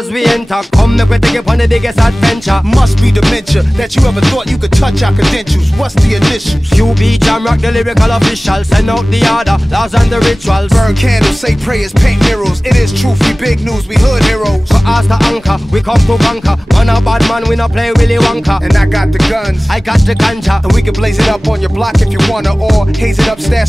As we enter, come make we take it on the biggest adventure. Must be dementia that you ever thought you could touch our credentials. What's the initials? QB Jam Rock, the lyrical official. Send out the order, laws and the rituals. Burn candles, say prayers, paint murals. It is truth, we big news, we hood heroes. So as the anchor, we come to conquer. Man a bad man, we not play Willy Wonka. And I got the guns. I got the ganja. And we can blaze it up on your block if you wanna, or haze it up, stash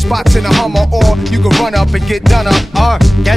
spots in a Hummer, or you can run up and get done up. Or get something that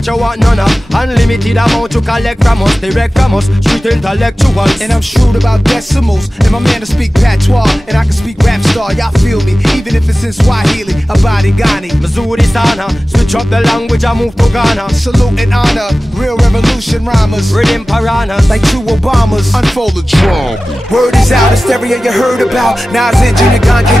you want none of. Unlimited amount to collect from us, direct from us, street intellectuals. And I'm shrewd about decimals. And my man to speak patois, and I can speak rap star. Y'all feel me, even if it's in Swahili, habari gani. mzuri sana, switch up the language, I move to Ghana. Salute and honor, real revolution rhymers. Rhythm piranhas, like two Obamas. Unfold the drum. Word is out, hysteria you heard about. Nas and Junior Gong came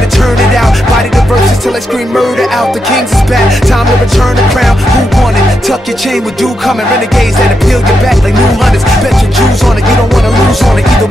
to turn it out. Body the verses till I scream murder your chain with dew coming. Renegades that appeal your back like new hunters. Bet your Jews on it, you don't wanna lose on it. Either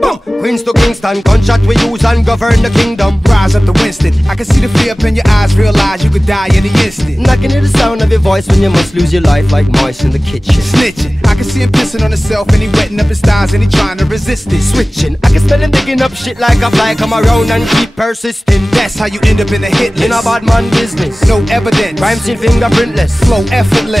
Queens to Kingston, gunshot we use and govern the kingdom. Rise up to Winston. I can see the fear up in your eyes, realize you could die in an instant. Can hear the sound of your voice when you must lose your life like mice in the kitchen. Snitching. I can see him pissing on himself and he wetting up his thighs and he trying to resist it. Switching. I can smell him digging up shit like a fly. Come around and keep persisting. That's how you end up in a hit list. In a bad man business. No evidence. Crime scene fingerprintless. Flow effortless.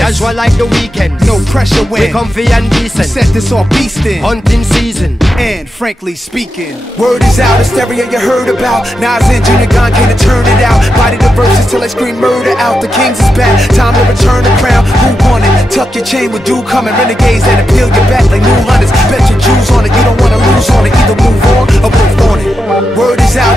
Casual like the weekend. No pressure when we comfy and decent. Set this off beastin'. Hunting season. And frankly speaking, word is out, hysteria you heard about. Nas and Junior Gong came to turn it out. Body the verses till I scream murder out. The Kings is back, time to return the crown. Who won it? Tuck your chain with dew coming. Renegades that appeal your back like new hunters. Bet your Jews on it, you don't wanna lose on it. Either move on or move on it. Word is out,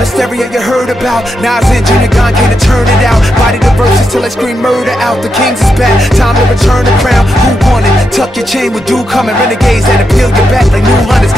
hysteria you heard about. Nas and Junior Gong came to turn it out. Body the verses till I scream murder out. The Kings is back, time to return the crown. Who won it? Tuck your chain with dew coming. Renegades that appeal your back like new hunters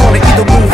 on it, either move